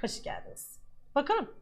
Hoş geldiniz. Bakalım.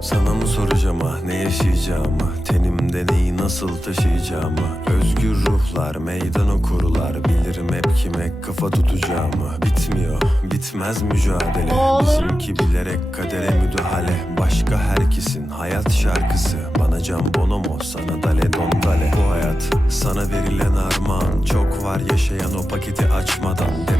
Sana mı soracağım ah ne yaşayacağımı Tenimde neyi nasıl taşıyacağımı Özgür ruhlar meydan okurlar Bilirim hep kime kafa tutacağımı Bitmiyor bitmez mücadele. Oğlum. Bizimki bilerek kadere müdahale. Başka herkesin hayat şarkısı. Bana can bonomo sana dale don dale. Bu hayat sana verilen armağan. Çok var yaşayan o paketi açmadan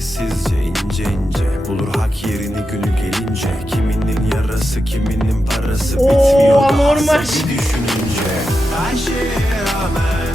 sessizce ince ince. Bulur hak yerini günü gelince. Kiminin yarası kiminin parası Oo, Bitmiyor. Anormal. bir düşününce. Her şeye rağmen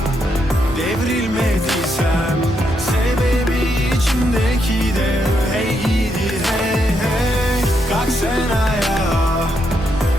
Devrilmediysem Sebebi içimdeki de Hey gidi hey hey. Kalk sen ayağa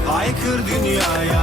Haykır dünyaya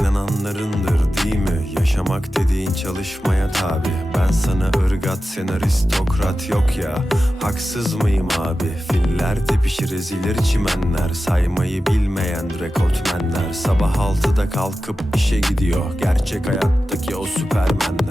inananlarındır değil mi? Yaşamak dediğin çalışmaya tabi. Ben sana ırgat sen aristokrat yok ya. Haksız mıyım abi? Filler tepişir ezilir çimenler. Saymayı bilmeyen rekortmenler. Sabah altıda kalkıp işe gidiyor. Gerçek hayattaki o süpermenler. Halk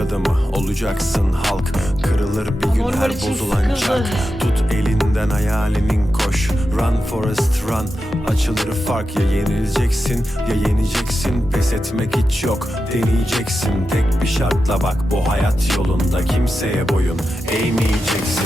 adamı olacaksın halk. Kırılır bir gün Normal her için bozulan sıkıldı. çark Tut elinden hayalinin koş. Run Forest run. Açılır fark ya yenileceksin ya yeneceksin. Pes etmek hiç yok deneyeceksin. Tek bir şartla bak bu hayat yolunda Kimseye boyun eğmeyeceksin.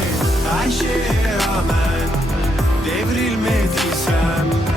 Her şeye rağmen devrilmediysem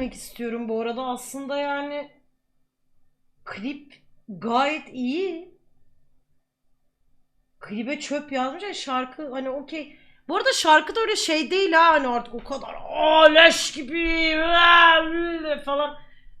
söylemek istiyorum bu arada aslında yani klip gayet iyi. Klibe çöp yazmış ya şarkı hani okey. Bu arada şarkı da öyle şey değil ha hani artık o kadar "Aa, leş gibi falan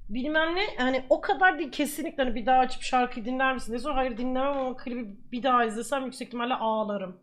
bilmem ne hani o kadar değil kesinlikle hani bir daha açıp şarkıyı dinler misin diye sor. Hayır dinlemem ama klibi bir daha izlesem yüksek ihtimalle ağlarım.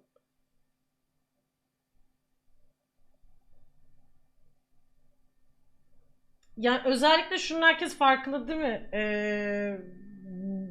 Yani özellikle şunun herkes farkında değil mi? Ee,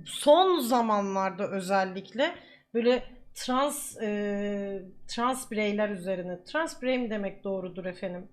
son zamanlarda özellikle böyle trans e, trans bireyler üzerine trans birey mi demek doğrudur efendim?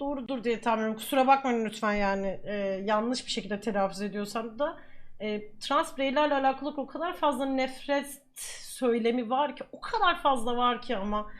Doğrudur diye tahmin ediyorum. Kusura bakmayın lütfen yani e, yanlış bir şekilde telaffuz ediyorsam da e, trans bireylerle alakalı o kadar fazla nefret söylemi var ki o kadar fazla var ki ama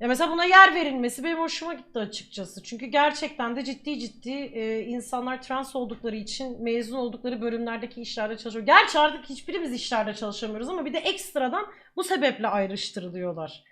ya mesela buna yer verilmesi benim hoşuma gitti açıkçası. Çünkü gerçekten de ciddi ciddi e, insanlar trans oldukları için mezun oldukları bölümlerdeki işlerde çalışıyor. Gerçi artık hiçbirimiz işlerde çalışamıyoruz ama bir de ekstradan bu sebeple ayrıştırılıyorlar.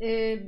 E,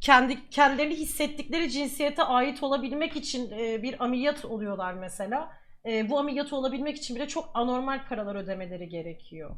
kendi kendilerini hissettikleri cinsiyete ait olabilmek için e, bir ameliyat oluyorlar mesela. E, bu ameliyatı olabilmek için bile çok anormal paralar ödemeleri gerekiyor.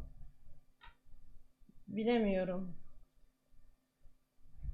Bilemiyorum.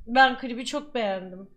Ben klibi çok beğendim.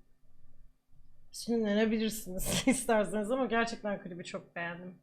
Sinirlenebilirsiniz isterseniz ama gerçekten klibi çok beğendim.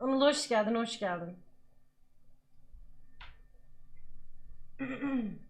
Anıl hoş geldin, hoş geldin.